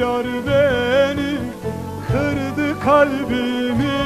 yar beni kırdı kalbimi.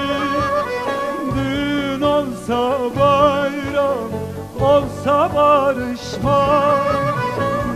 Düğün olsa bayram olsa barışma.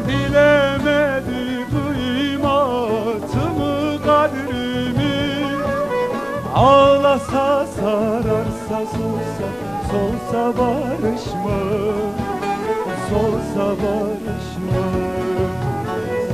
Bilemedi kıymatımı kadrimi Ağlasa sararsa solsa solsa barışma. Solsa barışma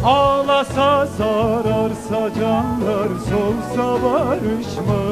Ağlasa sararsa canlar solsa barışma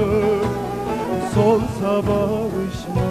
Solsa barışma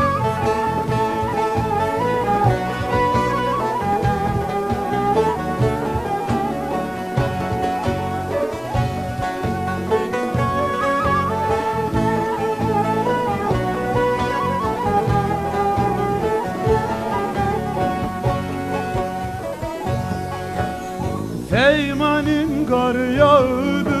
Feymanin kar yağdı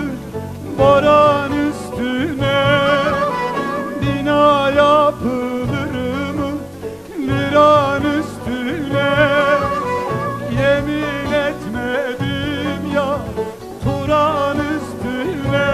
Boran üstüne. Bina yapılır mı Viran üstüne? Yemin etmedim ya Turan üstüne.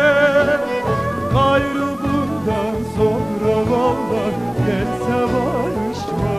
Gayrı bundan sonra vallahi Gelse barışma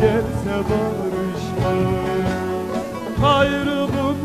Gelse barışma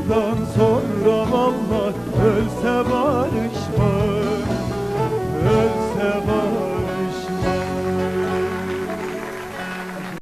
항상 서